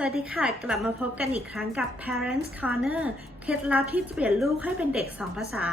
สวัสดีค่ะ กลับมาพบกันอีกครั้งกับ Parents Corner เคล็ดลับที่จะเปลี่ยนลูกให้เป็นเด็ก 2 ภาษา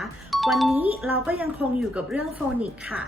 วันนี้เราก็ยังคงอยู่กับเรื่องโฟนิกค่ะ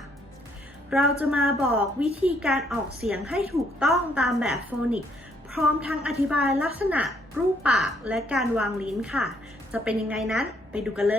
เราจะมาบอกวิธีการออกเสียงให้ถูกต้องตามแบบโฟนิก พร้อมทั้งอธิบายลักษณะรูปปากและการวางลิ้นค่ะ จะเป็นยังไงนั้นไปดูกันเล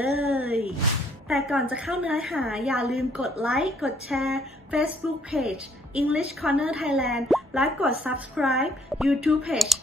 ย แต่ก่อนจะเข้าเนื้อหาอย่าลืมกดไลค์ กดแชร์ Facebook Page English Corner Thailand และกด subscribe YouTube Page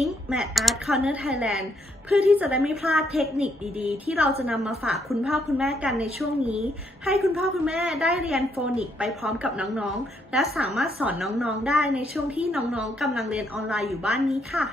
Ink Mad Art Corner Thailand เพื่อที่จะได้ไม่พลาดเทคนิคดีๆ ที่เราจะนำมาฝากคุณพ่อคุณแม่กันในช่วงนี้ ให้คุณพ่อคุณแม่ได้เรียนโฟนิกไปพร้อมกับน้องๆ และสามารถสอนน้องๆได้ในช่วงที่น้องๆกำลังเรียนออนไลน์อยู่บ้านนี้ค่ะ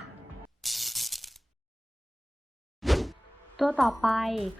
ตัวต่อไป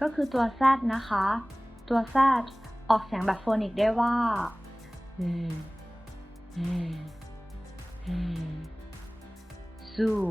ก็คือตัว Z นะคะ ตัว Z ออกเสียงแบบโฟนิกได้ว่า zoo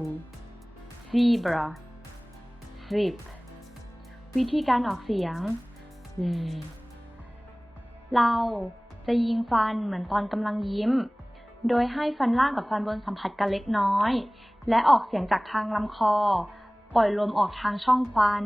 zebra zip วิธีการออกเสียง เราจะยิงฟันเหมือนตอนกำลังยิ้ม โดยให้ฟันล่างกับฟันบนสัมผัสกันเล็กน้อย และออกเสียงจากทางลำคอ ปล่อยลมออกทางช่องฟัน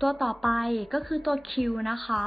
ตัวต่อไปก็คือตัว Q นะคะ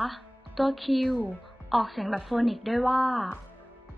ตัว Q ออกเสียงแบบโฟนิกได้ว่า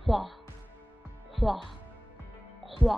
หัว หัวหัว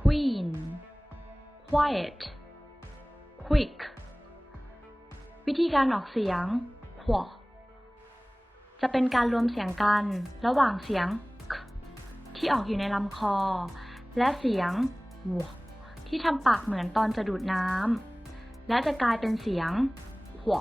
queen quiet quick วิธีการออกเสียงหัวจะเป็นการรวมเสียงกันระหว่างเสียง k ที่ออกอยู่ในลำคอ และเสียงหัวที่ทำปากเหมือนตอนจะดูดน้ำและจะกลายเป็นเสียง หัว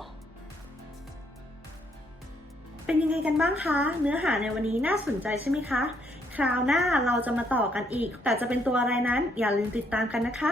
เป็นยังไงกันบ้างคะ เนื้อหาในวันนี้น่าสนใจใช่ไหมคะ คราวหน้าเราจะมาต่อกันอีก แต่จะเป็นตัวอะไรนั้นอย่าลืมติดตามกันนะคะ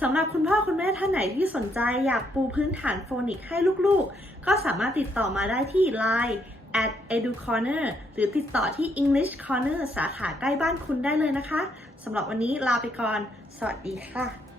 สำหรับคุณพ่อคุณแม่ท่านไหนที่สนใจอยากปูพื้นฐานโฟนิกให้ลูกๆ ก็สามารถติดต่อมาได้ที่ Line at educorner หรือติดต่อที่ English Corner สาขาใกล้บ้านคุณได้เลยนะคะ สำหรับวันนี้ลาไปก่อน สวัสดีค่ะ